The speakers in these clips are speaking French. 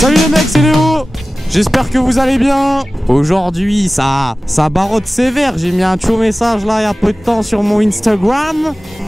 Salut les mecs, c'est Léo J'espère que vous allez bien Aujourd'hui, ça, ça barotte sévère. J'ai mis un chaud message là il y a peu de temps sur mon Instagram.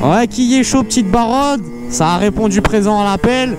Ouais, qui est chaud, petite barode Ça a répondu présent à l'appel.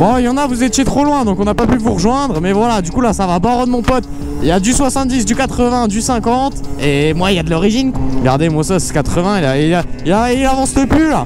Bon, il y en a, vous étiez trop loin, donc on n'a pas pu vous rejoindre. Mais voilà, du coup là, ça va barode mon pote. Il y a du 70, du 80, du 50. Et moi, il y a de l'origine. Regardez, moi ça, c'est 80. Il, a, il, a, il, avance plus là.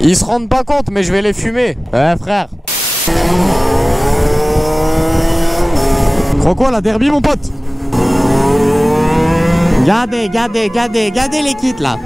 Ils se rendent pas compte, mais je vais les fumer. Ouais, frère. Crois quoi la derby mon pote Regardez, regardez, regardez, regardez les kits là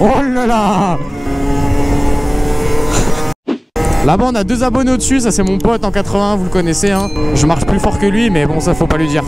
Oh là là Là-bas on a deux abonnés au-dessus, ça c'est mon pote en 80, vous le connaissez hein. Je marche plus fort que lui mais bon ça faut pas lui dire.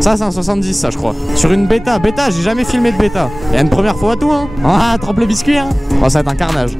Ça c'est un 70 ça je crois. Sur une bêta, bêta j'ai jamais filmé de bêta. A une première fois à tout hein. Ah trempe le biscuit hein. Oh ça va être un carnage.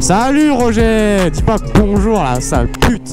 Salut Roger. Dis pas bonjour là sale pute.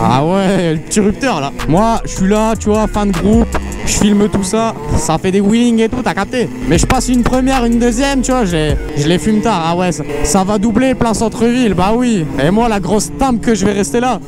Ah ouais le petit rupteur là. Moi je suis là tu vois fin de groupe. Je filme tout ça, ça fait des wheelings et tout, t'as capté. Mais je passe une première, une deuxième, tu vois, je les fume tard, ah ouais, ça, ça va doubler plein centre-ville, bah oui. Et moi la grosse tame que je vais rester là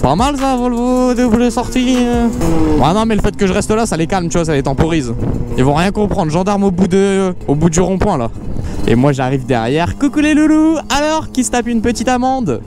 pas mal ça, Volvo double sortie. Ouais, non, mais le fait que je reste là, ça les calme, tu vois, ça les temporise. Ils vont rien comprendre. Gendarme au bout, de, au bout du rond-point là. Et moi, j'arrive derrière. Coucou les loulous Alors, qui se tape une petite amende?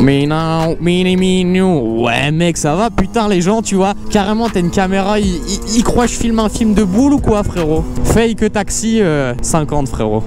Mais non, mini mignon. Ouais, mec, ça va, putain, les gens, tu vois. Carrément, t'as une caméra, ils, croient que je filme un film de boule ou quoi, frérot? Fake taxi, 50, frérot.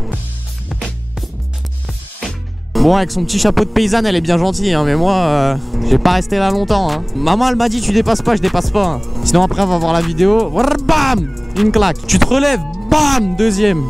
Bon, avec son petit chapeau de paysanne, elle est bien gentille, hein, mais moi, euh, j'ai pas resté là longtemps. Hein. Maman, elle m'a dit, tu dépasses pas, je dépasse pas. Hein. Sinon, après, on va voir la vidéo. Bam Une claque. Tu te relèves. Bam Deuxième.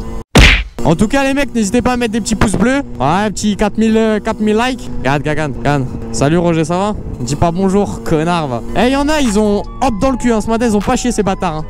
En tout cas, les mecs, n'hésitez pas à mettre des petits pouces bleus. Ouais, petit 4000, 4000 euh, likes. Regarde, regarde, regarde. Salut Roger, ça va? Dis pas bonjour, connard, va. Eh, y en a, ils ont hop dans le cul, hein, ce matin, ils ont pas chié ces bâtards. Hein.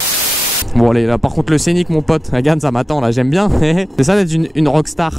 Bon, allez, là, par contre, le scénic, mon pote. Regarde, ça m'attend, là, j'aime bien. C'est ça d'être une, une rockstar.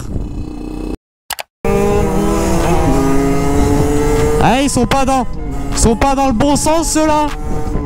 Eh, ils sont pas dans. Ils sont pas dans le bon sens ceux-là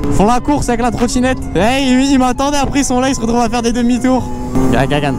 Ils font la course avec la trottinette. Eh, ils, ils m'attendaient, après ils sont là, ils se retrouvent à faire des demi-tours. Gagan.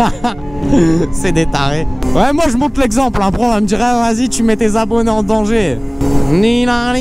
C'est des tarés. Ouais, moi je montre l'exemple. Après, on va me dire, ah, vas-y, tu mets tes abonnés en danger. Ni la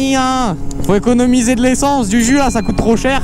Faut économiser de l'essence, du jus là, ça coûte trop cher.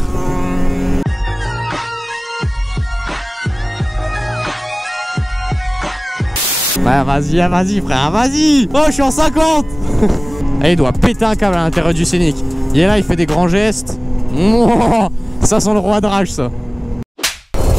Ouais, vas-y, ah, vas-y, frère, vas-y Oh, je suis en 50 Et il doit péter un câble à l'intérieur du scénic. Il est là, il fait des grands gestes. ça sent le roi de rage, ça.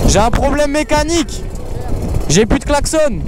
J'ai un problème mécanique J'ai plus de klaxon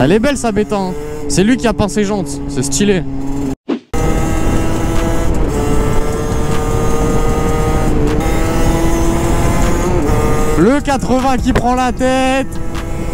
Elle est belle, sa bêta. Hein. C'est lui qui a peint ses jantes. C'est stylé. Le 80 qui prend la tête.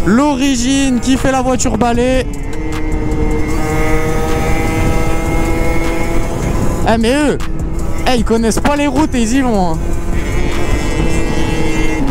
L'origine qui fait la voiture balai. Eh mais eux, eh, ils connaissent pas les routes et ils y vont. Hein.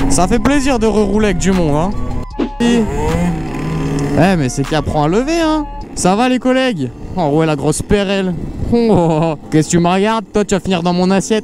Ça fait plaisir de rerouler avec du monde. Hein. Eh mais c'est qui apprend à lever hein. Ça va les collègues? Oh ouais la grosse perelle. Oh, Qu'est-ce que tu me regardes? Toi tu vas finir dans mon assiette.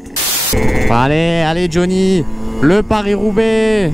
Allez, allez Johnny le Paris-Roubaix.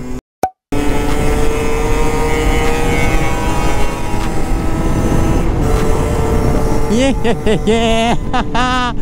Yeah,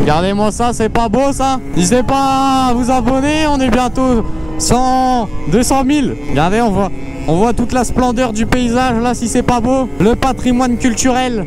Regardez-moi ça, c'est pas beau ça. N'hésitez pas à vous abonner, on est bientôt 100, 200 000 Regardez, on voit, on voit toute la splendeur du paysage là, si c'est pas beau. Le patrimoine culturel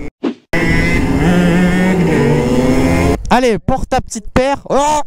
Allez, porte ta petite paire. Oh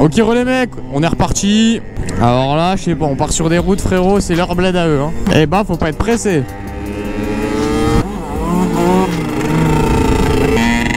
ok, relais mec, on est reparti. Alors là, je sais pas, on part sur des routes, frérot, c'est leur bled à eux. Hein. Eh bah, faut pas être pressé.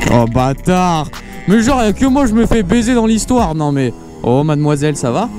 Oh bâtard Mais genre, y'a que moi je me fais baiser dans l'histoire. Non mais... Oh mademoiselle, ça va?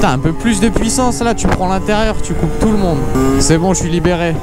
T'as un peu plus de puissance là, tu prends l'intérieur, tu coupes tout le monde. C'est bon, je suis libéré.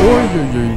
ui, ui.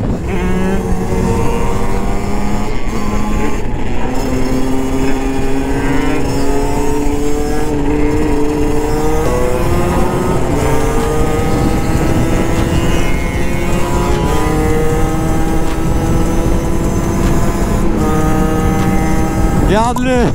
Gardner!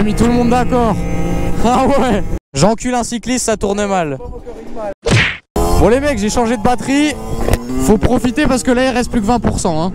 A mis tout le monde d'accord. Ah ouais. J'encule un cycliste, ça tourne mal. Bon les mecs, j'ai changé de batterie. Faut profiter parce que là, il reste plus que 20%. Hein.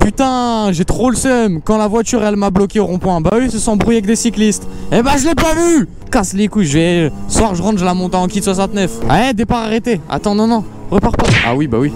Putain, j'ai trop le seum. Quand la voiture, elle m'a bloqué au rond-point. Bah oui, ils se sont brouillés avec des cyclistes. Eh bah, je l'ai pas vu. Casse les couilles, je vais... Soir, je rentre, je la monte en kit 69. Ah, départ arrêté. Attends, non, non. Repars pas. Ah oui, bah oui.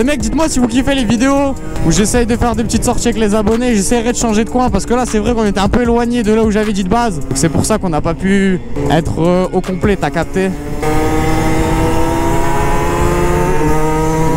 Les mecs, dites-moi si vous kiffez les vidéos où j'essaye de faire des petites sorties avec les abonnés. J'essaierai de changer de coin parce que là, c'est vrai qu'on était un peu éloigné de là où j'avais dit de base. C'est pour ça qu'on n'a pas pu être euh, au complet, t'as capté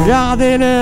Regardez-le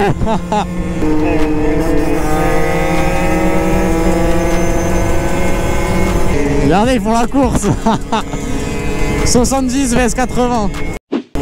Regardez, ils font la course 70 vs 80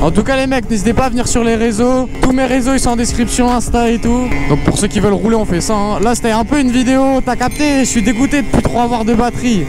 en tout cas les mecs, n'hésitez pas à venir sur les réseaux. Tous mes réseaux ils sont en description, Insta et tout. Donc pour ceux qui veulent rouler, on fait ça. hein. Là c'était un peu une vidéo, t'as capté, je suis dégoûté de plus trop avoir de batterie.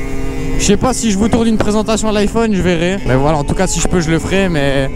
Je sais pas si je vous tourne une présentation à l'iPhone, je verrai. Mais voilà, en tout cas si je peux je le ferai, mais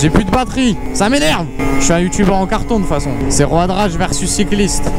j'ai plus de batterie. Ça m'énerve. Je suis un youtubeur en carton de façon. C'est Roadrage versus cycliste.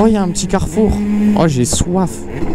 Oh, il y a un petit carrefour. Oh, j'ai soif.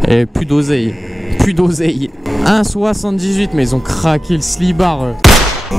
Et plus d'oseille. Plus d'oseille. 1,78, mais ils ont craqué le slibar. eux.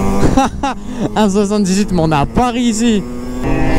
1,78 mais on est à Paris ici.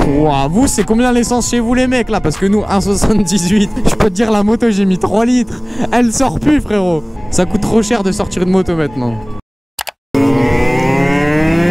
Ouah, vous c'est combien l'essence chez vous les mecs là? Parce que nous 1,78 Je peux te dire la moto j'ai mis 3 litres. Elle sort plus frérot. Ça coûte trop cher de sortir une moto maintenant.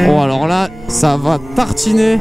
Oh alors là ça va tartiner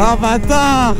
Ah bâtard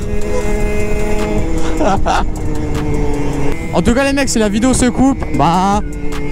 En tout cas les mecs si la vidéo se coupe Bah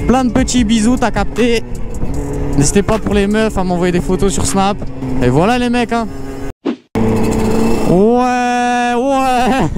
plein de petits bisous t'as capté. N'hésitez pas pour les meufs à m'envoyer des photos sur Snap. Et voilà les mecs hein. Ouais ouais.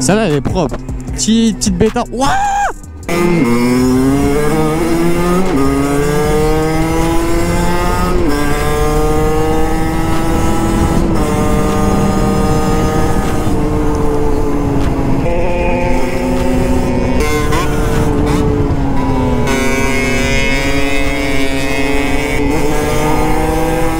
Celle-là elle est propre. Petite, petite bêta. Ouah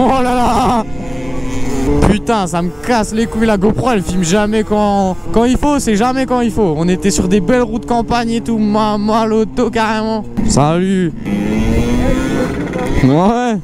Oh là là Putain, ça me casse les couilles la GoPro, elle filme jamais quand, il faut, c'est jamais quand il faut. On était sur des belles routes campagne et tout, maman l'auto carrément. Salut Ouais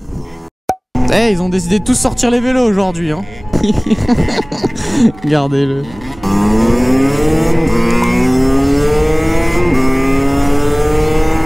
Eh, ils ont décidé de tous sortir les vélos aujourd'hui, hein. Regardez-le.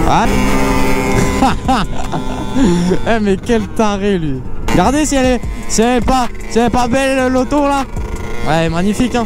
Ah Eh mais quel taré lui Regardez si elle est si elle est pas si elle est pas belle l'auto là. Ouais magnifique hein.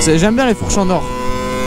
J'aime bien les fourches en or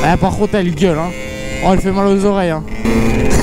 Eh par contre elle gueule hein. Oh elle fait mal aux oreilles hein.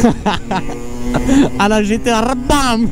À la GTA bam.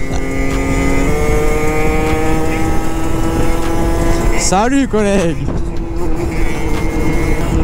Salut collègue.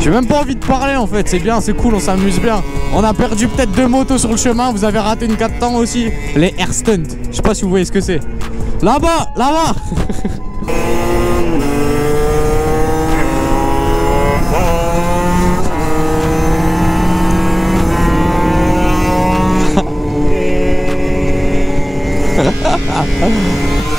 J'ai même pas envie de parler en fait, c'est bien, c'est cool, on s'amuse bien. On a perdu peut-être deux motos sur le chemin, vous avez raté une 4 temps aussi. Les air stunt, je sais pas si vous voyez ce que c'est. Là-bas, là-bas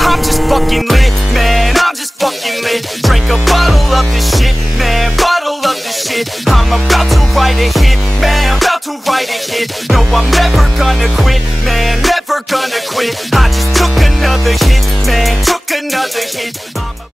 I'm just fucking lit, man. I'm just fucking lit. Drink a bottle of this shit, man. Bottle of this shit. I'm about to write a hit, man. About to write a hit. No, I'm never gonna quit, man. Never gonna quit. I just took another hit, man. Took another hit. I'm